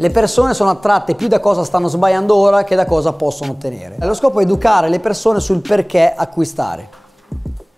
Le persone sono attratte più da cosa stanno sbagliando ora che da cosa possono ottenere. Lo scopo è educare le persone sul perché acquistare.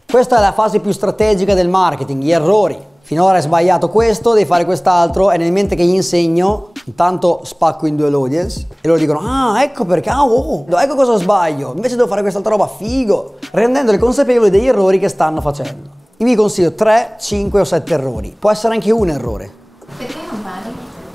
Questa è la fase più strategica del marketing, gli errori. Finora hai sbagliato questo, devi fare quest'altro, è nel mente che gli insegno, intanto spacco in due l'audience e loro dicono ah ecco perché, ah, oh, ecco cosa sbaglio, invece devo fare quest'altra roba, figo, rendendoli consapevoli degli errori che stanno facendo. Io vi consiglio 3, 5 o 7 errori, può essere anche un errore.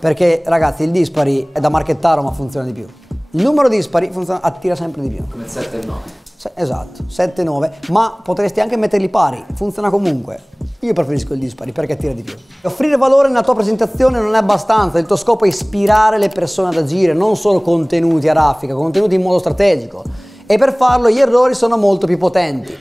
Perché ragazzi il dispari è da marchettaro ma funziona di più. Il numero dispari funziona, attira sempre di più. Come 7 e 9. Se- Esatto, 7-9, ma potresti anche metterli pari, funziona comunque. Io preferisco il dispari perché attira di più. Offrire valore nella tua presentazione non è abbastanza, il tuo scopo è ispirare le persone ad agire, non solo contenuti a raffica, contenuti in modo strategico. E per farlo gli errori sono molto più potenti.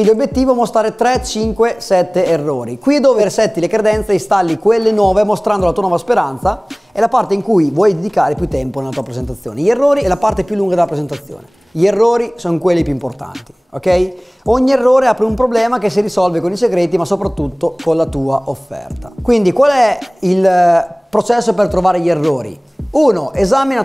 Quindi l'obiettivo è mostrare 3, 5, 7 errori. Qui è dove resetti le credenze installi quelle nuove mostrando la tua nuova speranza è la parte in cui vuoi dedicare più tempo nella tua presentazione. Gli errori è la parte più lunga della presentazione. Gli errori sono quelli più importanti, ok? Ogni errore apre un problema che si risolve con i segreti, ma soprattutto con la tua offerta. Quindi qual è il eh, processo per trovare gli errori? Uno, esamina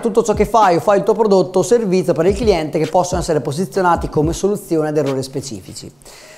tutto ciò che fai o fai il tuo prodotto o servizio per il cliente che possono essere posizionati come soluzione ad errori specifici.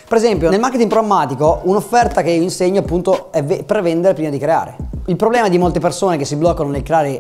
Per esempio, nel marketing programmatico, un'offerta che io insegno appunto è ve- prevendere prima di creare. Il problema di molte persone che si bloccano nel creare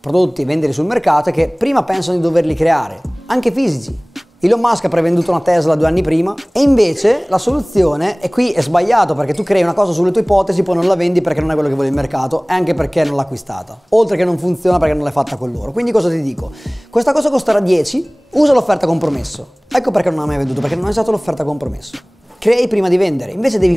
prodotti e venderli sul mercato è che prima pensano di doverli creare, anche fisici. Elon Musk ha prevenduto una Tesla due anni prima e invece la soluzione, e qui è sbagliato perché tu crei una cosa sulle tue ipotesi, poi non la vendi perché non è quello che vuole il mercato e anche perché non l'ha acquistata. Oltre che non funziona perché non l'hai fatta con loro. Quindi cosa ti dico? Questa cosa costerà 10, usa l'offerta compromesso. Ecco perché non l'ha mai venduto, perché non hai usato l'offerta compromesso. Crei prima di vendere, invece devi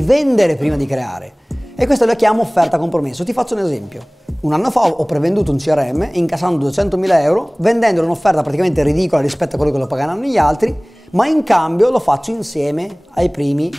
vendere prima di creare. E questa la chiamo offerta compromesso. Ti faccio un esempio. Un anno fa ho prevenduto un CRM incassando 200.000 euro, vendendo un'offerta praticamente ridicola rispetto a quello che lo pagheranno gli altri, ma in cambio lo faccio insieme ai primi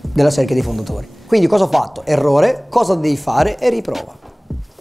della cerchia dei fondatori. Quindi cosa ho fatto? Errore, cosa devi fare e riprova.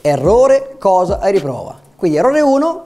Errore, cosa e riprova. Quindi errore 1,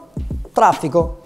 traffico.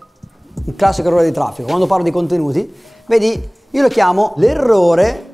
Un classico errore di traffico. Quando parlo di contenuti, vedi, io lo chiamo l'errore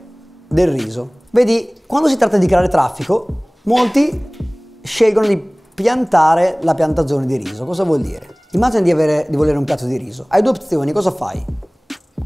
del riso. Vedi, quando si tratta di creare traffico, molti scelgono di piantare la piantagione di riso. Cosa vuol dire? Immagina di, avere, di volere un piatto di riso. Hai due opzioni, cosa fai?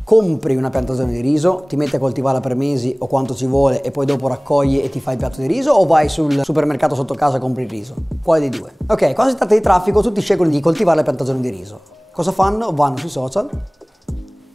Compri una piantagione di riso, ti metti a coltivarla per mesi o quanto ci vuole e poi dopo raccogli e ti fai il piatto di riso o vai sul supermercato sotto casa e compri il riso? Quale dei due? Ok, quando si tratta di traffico tutti scelgono di coltivare la piantagione di riso. Cosa fanno? Vanno sui social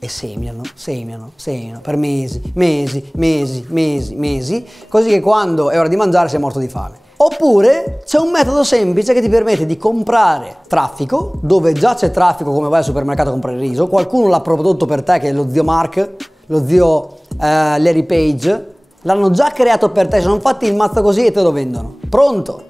e seminano, seminano, seminano per mesi, mesi, mesi, mesi, mesi, così che quando è ora di mangiare sei morto di fame. Oppure c'è un metodo semplice che ti permette di comprare traffico, dove già c'è traffico come vai al supermercato a comprare riso, qualcuno l'ha prodotto per te che è lo zio Mark, lo zio eh, Larry Page, l'hanno già creato per te, sono fatti il mazzo così e te lo vendono. Pronto,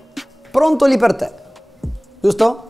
pronto lì per te, giusto?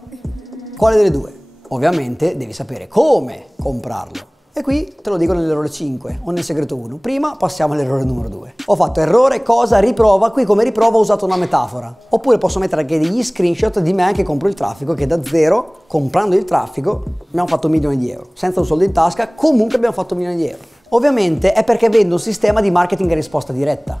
Quale delle due? Ovviamente devi sapere come comprarlo. E qui te lo dico nell'errore 5 o nel segreto 1. Prima passiamo all'errore numero 2. Ho fatto errore, cosa, riprova. Qui come riprova ho usato una metafora. Oppure posso mettere anche degli screenshot di me che compro il traffico che da zero, comprando il traffico, abbiamo fatto milioni di euro. Senza un soldo in tasca, comunque abbiamo fatto milioni di euro. Ovviamente è perché vendo un sistema di marketing a risposta diretta.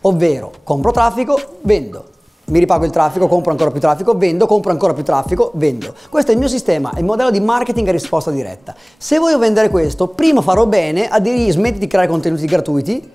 Ovvero, compro traffico, vendo. Mi ripago il traffico, compro ancora più traffico, vendo, compro ancora più traffico, vendo. Questo è il mio sistema, il modello di marketing a risposta diretta. Se voglio vendere questo, prima farò bene a dirgli smetti di creare contenuti gratuiti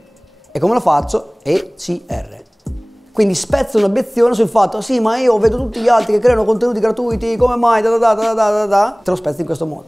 e come lo faccio? ECR. Quindi spezzo un'obiezione sul fatto, sì, ma io vedo tutti gli altri che creano contenuti gratuiti, come mai? Da, da, da, da, da, da. Te lo spezzo in questo modo.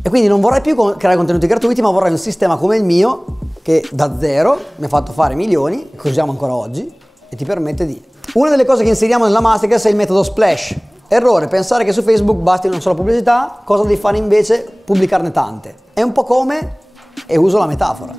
E quindi non vorrai più creare contenuti gratuiti, ma vorrai un sistema come il mio, che da zero mi ha fatto fare milioni, che usiamo ancora oggi, e ti permette di... Una delle cose che inseriamo nella masterclass è il metodo splash. Errore, pensare che su Facebook basti una sola pubblicità, cosa devi fare invece? Pubblicarne tante. È un po' come, e uso la metafora,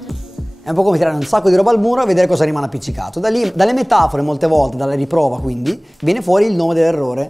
è un po' come tirare un sacco di roba al muro e vedere cosa rimane appiccicato. Da lì, dalle metafore molte volte, dalla riprova quindi, viene fuori il nome dell'errore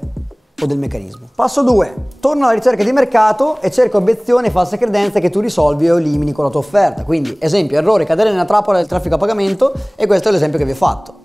o del meccanismo. Passo 2. Torna alla ricerca di mercato e cerca obiezioni e false credenze che tu risolvi o elimini con la tua offerta. Quindi, esempio, errore, cadere nella trappola del traffico a pagamento e questo è l'esempio che vi ho fatto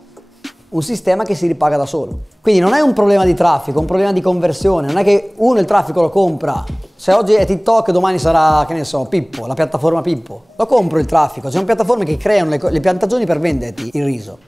un sistema che si ripaga da solo. Quindi non è un problema di traffico, è un problema di conversione. Non è che uno il traffico lo compra. Se oggi è TikTok domani sarà, che ne so, Pippo, la piattaforma Pippo. Lo compro il traffico. Ci sono piattaforme che creano le, le piantagioni per venderti il riso.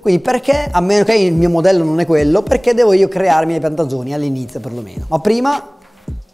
Quindi perché, a meno che il mio modello non è quello, perché devo io crearmi le piantagioni all'inizio perlomeno? Ma prima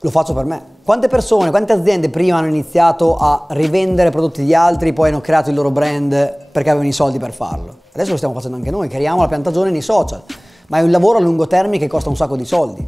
lo faccio per me. Quante persone, quante aziende prima hanno iniziato a rivendere prodotti di altri, poi hanno creato il loro brand perché avevano i soldi per farlo? Adesso lo stiamo facendo anche noi, creiamo la piantagione nei social, ma è un lavoro a lungo termine che costa un sacco di soldi,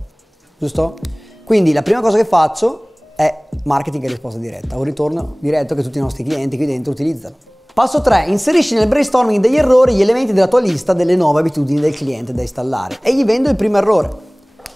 giusto? Quindi la prima cosa che faccio è marketing e risposta diretta, un ritorno diretto che tutti i nostri clienti qui dentro utilizzano. Passo 3. Inserisci nel brainstorming degli errori gli elementi della tua lista delle nuove abitudini del cliente da installare e gli vendo il primo errore.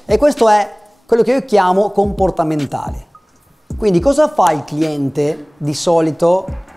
E questo è quello che io chiamo comportamentale. Quindi cosa fa il cliente di solito,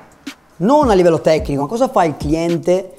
non a livello tecnico, ma cosa fa il cliente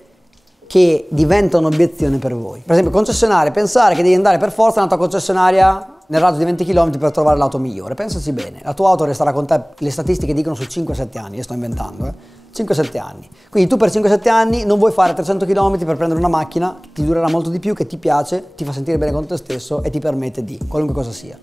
che diventa un'obiezione per voi? Per esempio, concessionaria, pensare che devi andare per forza nella tua concessionaria nel raggio di 20 km per trovare l'auto migliore. Pensaci bene, la tua auto resterà con te, le statistiche dicono su 5-7 anni, io sto inventando, eh? 5-7 anni. Quindi tu per 5-7 anni non vuoi fare 300 km per prendere una macchina che ti durerà molto di più, che ti piace, ti fa sentire bene con te stesso e ti permette di, qualunque cosa sia.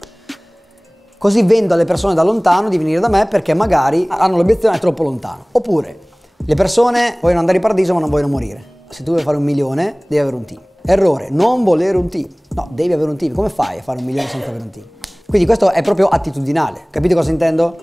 Così vendo alle persone da lontano di venire da me perché magari hanno l'obiezione è troppo lontano. Oppure le persone vogliono andare in paradiso ma non vogliono morire. Se tu vuoi fare un milione devi avere un team. Errore, non volere un team. No, devi avere un team. Come fai a fare un milione senza avere un team? Quindi questo è proprio attitudinale. Capite cosa intendo?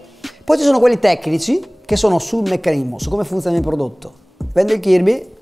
Poi ci sono quelli tecnici che sono sul meccanismo, su come funziona il prodotto. Vendo il Kirby,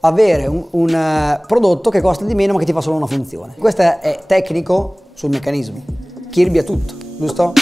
avere un, un uh, prodotto che costa di meno ma che ti fa solo una funzione. Questo è tecnico sul meccanismo. Kirby è tutto, giusto?